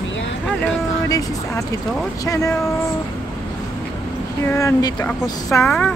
Hello, this is Ate Doll Channel. Here, andito ako sa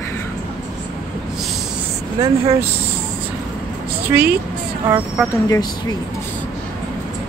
Lenhurst Street or Patender Street.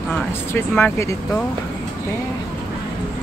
Ah, street market ito. Okay.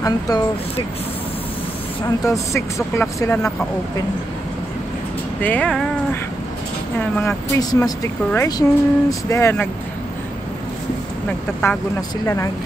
Until 6 until 6 o'clock sila naka-open. There. Yan, mga Christmas decorations. There, nag nagtatago na sila. Nag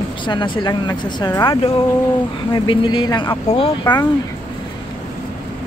Umpisa na silang nagsasarado. May binili lang ako pang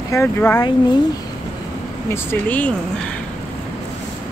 hair dry ni Mr. Ling.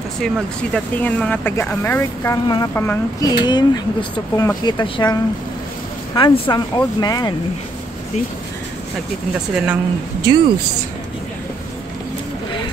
Kasi magsidatingan mga taga-Amerikang mga pamangkin. Gusto kong makita siyang handsome old man. See? Nagtitinda sila ng juice.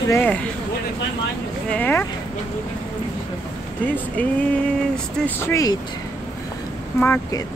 There. There. This is the street market.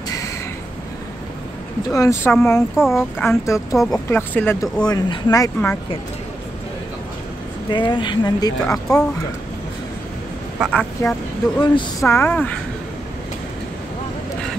Doon sa Mongkok, until 12 o'clock sila doon. Night market. There, nandito ako. Paakyat doon sa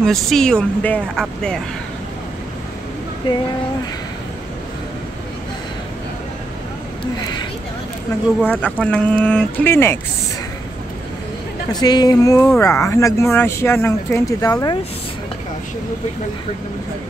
museum. There, up there. There. Nagbubuhat ako ng Kleenex. Kasi mura. Nagmura siya ng $20.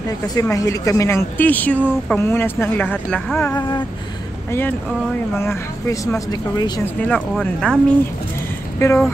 Eh, kasi mahilig kami ng tissue, pamunas ng lahat-lahat. Ayan oh, yung mga Christmas decorations nila. Oh, dami. Pero,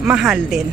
mahal din.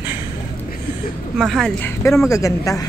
Mahal. Pero magaganda.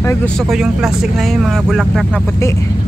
Ay, gusto ko yung plastic na yung mga bulaklak na puti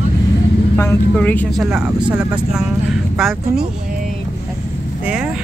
pang decoration sa, la sa labas ng balcony. There.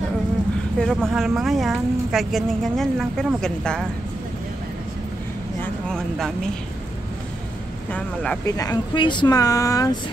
Uh, pero mahal mga yan. Kahit ganyan ganyan lang pero maganda. Yan oh ang dami. Yan malapit na ang Christmas.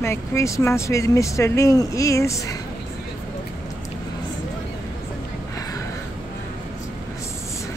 My Christmas with Mr. Ling is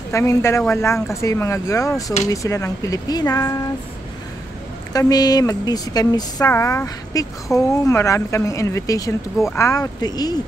kaming dalawa lang kasi yung mga girls uwi sila ng Pilipinas kami, mag-busy kami sa Pick Home. Marami kaming invitation to go out to eat.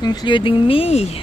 Including me.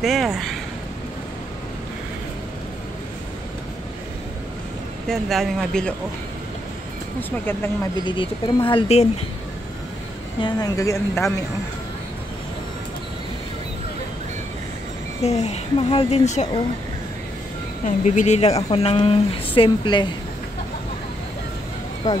There. There, daming mabilo. Oh. Mas magandang mabili dito. Pero mahal din. Yan, ang ang dami. Oh. Okay, mahal din siya. Oh. Yan, bibili lang ako ng simple pag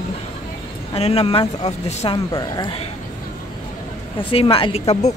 ano na month of December kasi maalikabok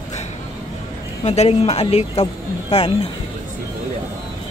madaling maalikabukan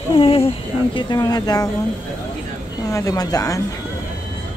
eh, ang cute ng mga dahon mga dumadaan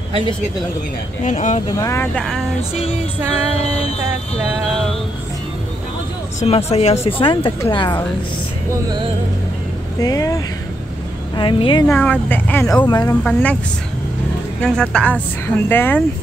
Unless ganito lang gawin natin. Yan o, oh, dumadaan si Santa Claus. Sumasayaw si Santa Claus. There. I'm here now at the end. Oh, mayroon pa next hanggang sa taas. And then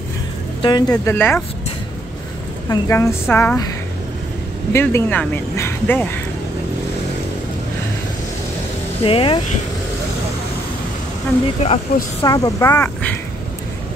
turn to the left hanggang sa building namin. There. There. Andito ako sa baba.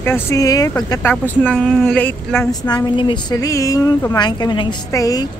Kasi pagkatapos ng late lunch namin ni Miss Celine kumain kami ng steak.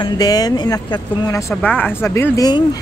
And then inakyat ko muna sa ba sa building.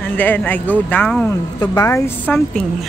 And then I go down to buy something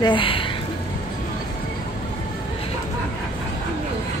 there.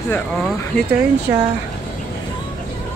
So, oh, dito rin siya.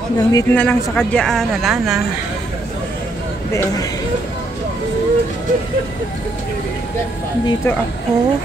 Hanggang dito na lang sa kadyaan. Wala na. There. Dito ako.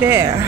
There.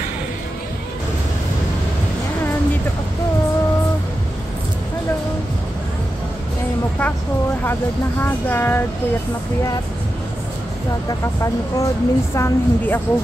Yan, dito ako. Hello. Ay, mukha ko. Hagad na hagad. Puyat na puyat sa kakapanood minsan hindi ako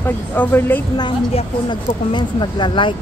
pag overlate na hindi ako nagko-comment nagla-like.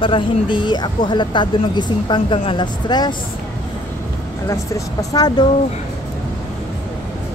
Para hindi ako halatado nagising pa hanggang alas 3 alas 3 pasado.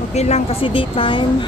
Okay lang kasi daytime.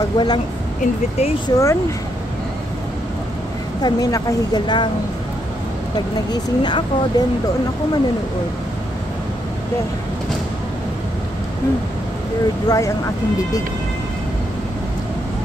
Pag walang invitation kami nakahiga lang. Pag nagising na ako then doon ako manonood. Okay. hmm super dry ang aking bibig.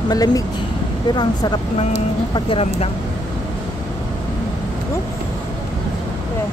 Malamig pero ang sarap ng pakiramdam. Oops. Yeah.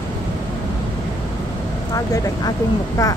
agad ang aking muka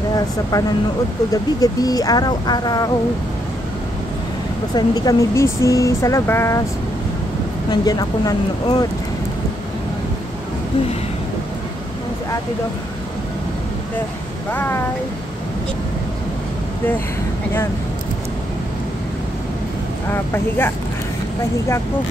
kaya sa pananood ko gabi-gabi, araw-araw. Basta hindi kami busy sa labas nandyan ako nanood sa ate daw. Yeah bye. De, ayan. Ah, pahiga. Pahiga ko.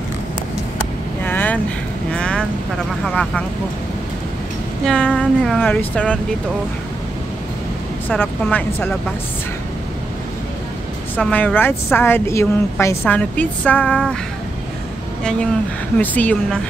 Yan. Yan. Para mahawakan ko. Yan. May mga restaurant dito. Oh. Sarap kumain sa labas. Sa my right side, yung Paisano Pizza. Yan yung museum na.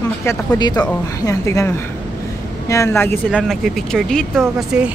Umakyat ako dito. Oh. Yan. Tignan mo. Yan. Lagi silang nagpipicture dito kasi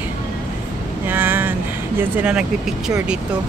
yan. Diyan sila nagpipicture dito.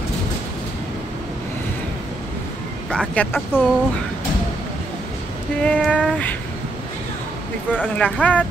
Paakyat ako. There. Before ang lahat,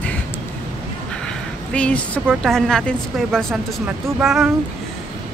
please supportahan natin si Kuya Santos Matubang,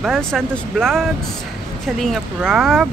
Bal Santos Vlogs, Kalingap Rob,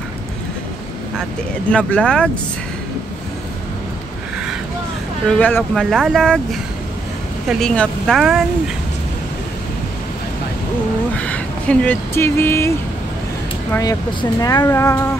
Ate Edna Vlogs, Ruel of Malalag, Kalingap Dan, uh, Kindred TV, Maria Cusinera,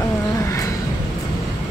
uh,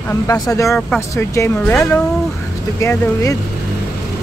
Ambassador Pastor Jay Morello together with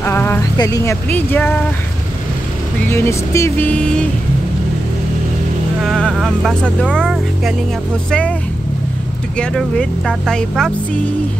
uh, Kalinga Plidia Millionis TV uh, Ambassador Kalinga Jose together with Tatay Papsi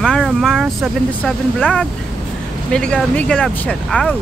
Mara Mara 77 Vlog Mega Love shout out.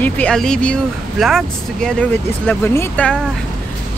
GP Alivio Vlogs together with Isla Bonita.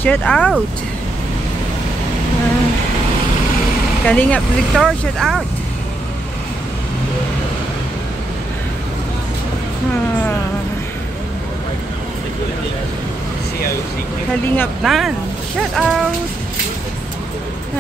Shout out. Uh, Kalingap Victor shout out. Uh, Kalingap Dan shout out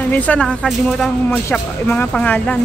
minsan nakakalimutan kong mag-shop yung mga pangalan.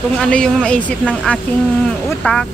Kung ano yung maisip ng aking utak.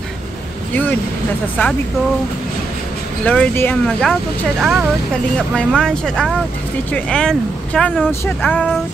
Yun, nasasabi ko. Glory DM Magalpo, shout out. Kalingap My Mind, shout out. Teacher N Channel, shout out.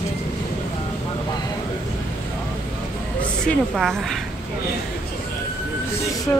Sino pa? So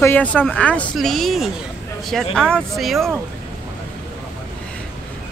Kuya Sam Ashley Shout out sa iyo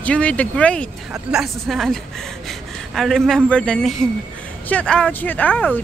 Dewey the Great At last I remember the name Shout out, shout out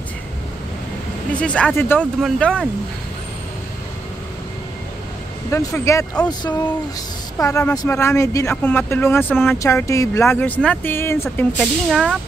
This is Ate Dol Dumondon. Don't forget also para mas marami din akong matulungan sa mga charity vloggers natin sa Team Kalingap.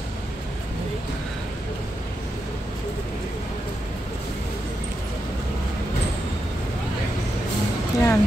Yan.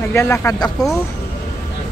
Naglalakad ako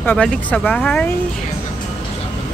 pabalik sa bahay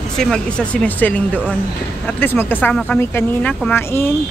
kasi mag-isa si Miss Celine doon. At least magkasama kami kanina kumain.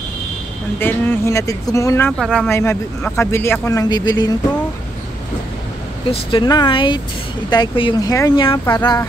And then, hinatid ko muna para may makabili ako ng bibilhin ko. Because tonight, itay ko yung hair niya para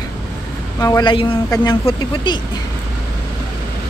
mawala yung kanyang puti-puti.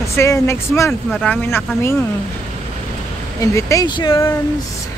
Kasi next month, marami na kaming invitations.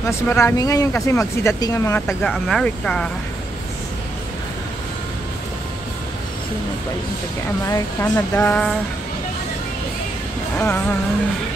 Mas marami ngayon kasi magsidating ang mga taga-America. Sino pa yung taga-America? Canada. Um,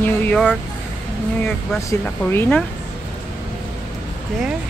New York New York ba sila Corina there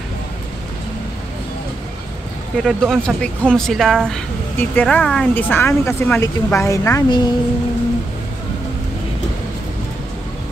pero doon sa pick home sila titira hindi sa amin kasi malit yung bahay namin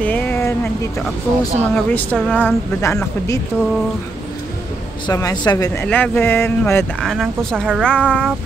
then nandito ako sa mga restaurant dadaan ako dito sa may 7-Eleven madadaanan ko sa harap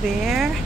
there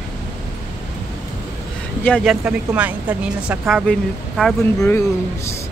Diyan, diyan kami kumain kanina sa Carbon, Carbon Brews.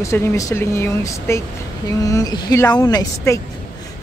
Gusto ni Miss Ling yung steak. Yung hilaw na steak.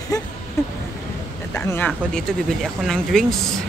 Nataan nga ako dito. Bibili ako ng drinks.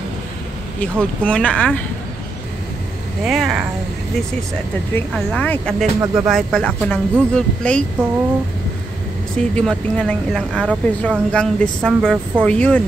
I-hold ko muna ah. There. This is uh, the drink I like. And then magbabayad pala ako ng Google Play ko. Kasi dumating na ng ilang araw. Pero hanggang December 4 yun.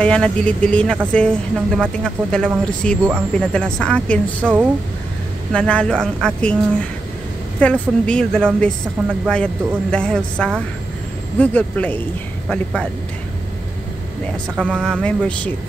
Kaya nadili-dili na kasi nung dumating ako dalawang resibo ang pinadala sa akin. So, nanalo ang aking telephone bill. Dalawang beses ako nagbayad doon dahil sa Google Play. palipad. Kaya saka mga membership.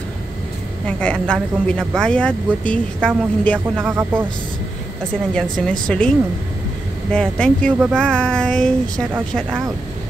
Yan, kaya ang dami kong binabayad. Buti kamo hindi ako nakakapos. Kasi nandyan si Mr. Ling. There, thank you, bye-bye. Shout out, shout out.